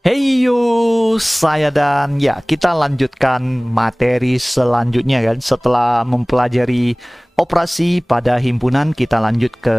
Hey yo, saya dan ya kita lanjutkan materi selanjutnya kan setelah mempelajari operasi pada himpunan kita lanjut ke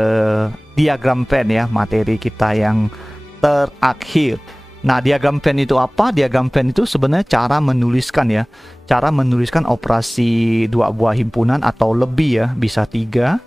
diagram pen ya materi kita yang terakhir. Nah diagram pen itu apa? Diagram pen itu sebenarnya cara menuliskan ya, cara menuliskan operasi dua buah himpunan atau lebih ya bisa tiga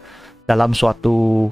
dalam suatu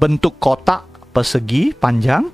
bentuk kotak persegi panjang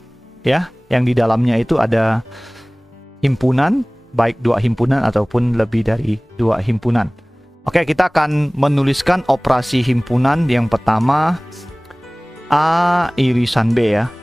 ya yang di dalamnya itu ada himpunan baik dua himpunan ataupun lebih dari dua himpunan. Oke, kita akan menuliskan operasi himpunan yang pertama A irisan B ya.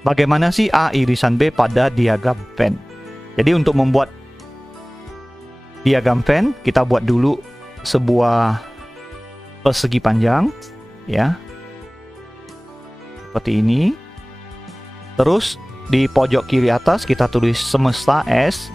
Bagaimana sih A irisan B pada diagram Venn? Jadi untuk membuat diagram Venn, kita buat dulu sebuah persegi panjang ya. Seperti ini. Terus di pojok kiri atas kita tulis semesta S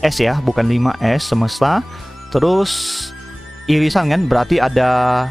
S ya bukan 5S semesta terus irisan kan berarti ada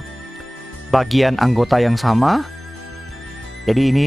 bagian anggota yang sama jadi ini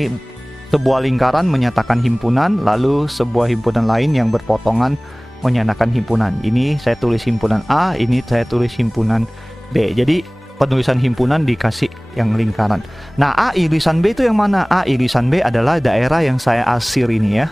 sebuah lingkaran menyatakan himpunan lalu sebuah himpunan lain yang berpotongan menyatakan himpunan ini saya tulis himpunan A ini saya tulis himpunan B jadi penulisan himpunan dikasih yang lingkaran. Nah, A irisan B itu yang mana? A irisan B adalah daerah yang saya asir ini ya.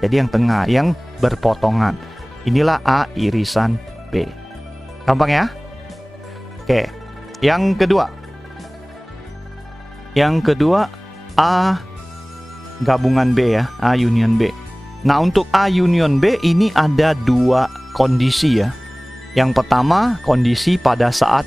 Jadi yang tengah, yang berpotongan. Inilah A irisan B. Gampang ya? Oke. Yang kedua. Yang kedua A gabungan B ya, A union B. Nah, untuk A union B ini ada dua kondisi ya. Yang pertama, kondisi pada saat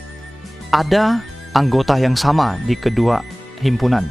ada anggota yang sama di kedua himpunan.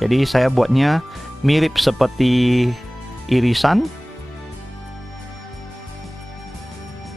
Jadi saya buatnya mirip seperti irisan.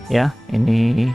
Ya, ini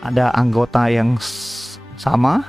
ada anggota yang sama.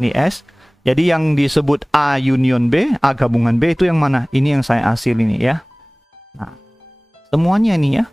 Ini S. Jadi yang disebut A union B, A gabungan B itu yang mana? Ini yang saya hasil ini ya. Nah, semuanya ini ya.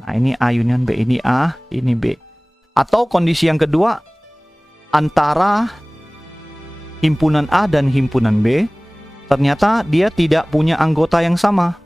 Nah, ini A union B, ini A, ini B. Atau kondisi yang kedua antara himpunan A dan himpunan B ternyata dia tidak punya anggota yang sama.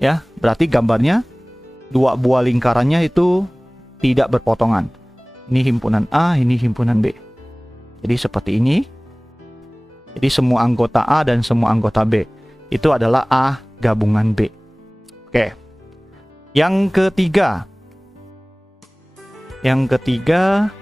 Ya, berarti gambarnya dua buah lingkarannya itu tidak berpotongan. Ini himpunan A, ini himpunan B. Jadi seperti ini. Jadi semua anggota A dan semua anggota B itu adalah A gabungan B. Oke. Yang ketiga, yang ketiga,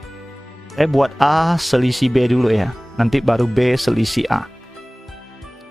saya buat A selisih B dulu ya. Nanti baru B selisih A.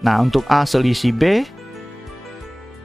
Nah, untuk A selisih B,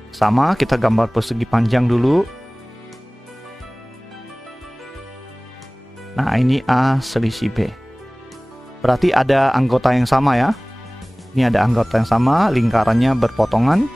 sama kita gambar persegi panjang dulu. Nah, ini A selisih B. Berarti ada anggota yang sama ya. Ini ada anggota yang sama, lingkarannya berpotongan.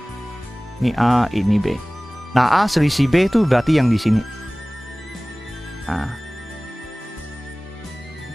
Ini A, ini B. Nah, A selisih B itu berarti yang di sini. Nah.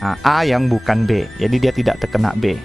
nah, A yang bukan B. Jadi dia tidak terkena B.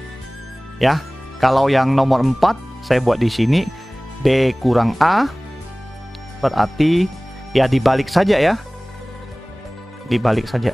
Ya. Kalau yang nomor 4 saya buat di sini B kurang A berarti ya dibalik saja ya. Dibalik saja.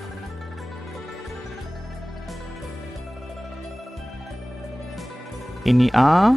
Ini A,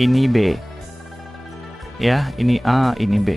ini B. Ya, ini A, ini B.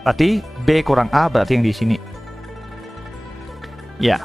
Berarti B kurang A berarti yang di sini. Ya.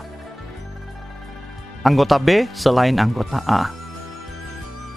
Anggota B selain anggota A.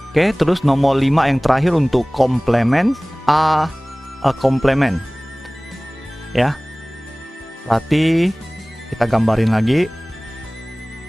Oke, terus nomor 5 yang terakhir untuk komplement A, A komplement. Ya. Berarti kita gambarin lagi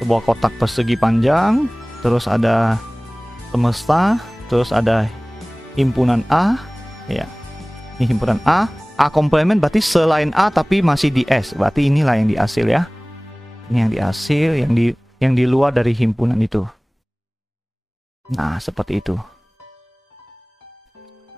sebuah kotak persegi panjang, terus ada semesta, terus ada himpunan A, ya. Ini himpunan A, A komplement berarti selain A tapi masih di S. Berarti inilah yang dihasil ya. Ini yang dihasil, yang di yang di luar dari himpunan itu. Nah, seperti itu.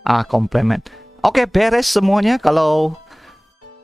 A komplement. Oke, beres semuanya kalau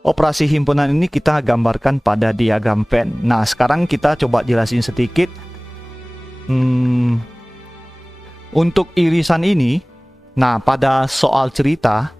operasi himpunan ini kita gambarkan pada diagram Venn. Nah, sekarang kita coba jelasin sedikit. Hmm, untuk irisan ini, nah pada soal cerita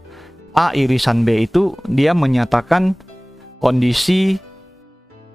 A irisan B itu dia menyatakan kondisi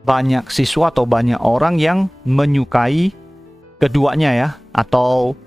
banyak siswa atau banyak orang yang menyukai keduanya ya atau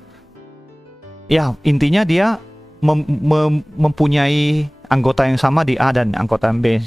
ya intinya dia mem mem mempunyai anggota yang sama di A dan anggota B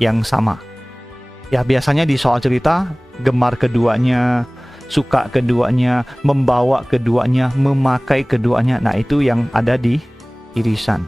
yang sama. Ya biasanya di soal cerita gemar keduanya, suka keduanya, membawa keduanya, memakai keduanya. Nah, itu yang ada di irisan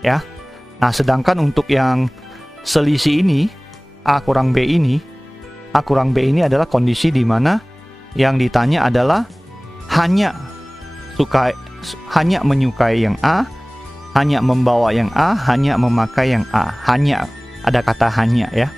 ya. Nah, sedangkan untuk yang selisih ini A kurang B ini, A kurang B ini adalah kondisi di mana yang ditanya adalah hanya suka hanya menyukai yang A, hanya membawa yang A, hanya memakai yang A. Hanya ada kata hanya ya.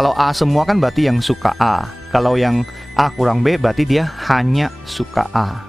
Kalau A semua kan berarti yang suka A. Kalau yang A kurang B berarti dia hanya suka A.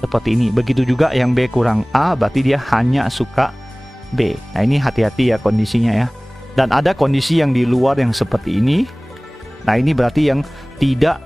Seperti ini. Begitu juga yang B kurang A berarti dia hanya suka B. Nah, ini hati-hati ya kondisinya ya. Dan ada kondisi yang di luar yang seperti ini. Nah, ini berarti yang tidak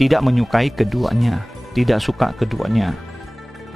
tidak menyukai keduanya, tidak suka keduanya.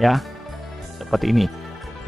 Ya. Seperti ini.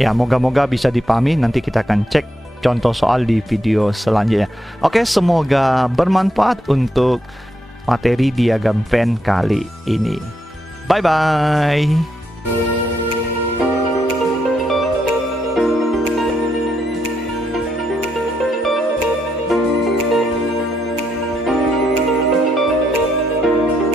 Ya, moga-moga bisa dipahami. Nanti kita akan cek contoh soal di video selanjutnya. Oke, semoga bermanfaat untuk materi diagram pen kali ini. Bye bye.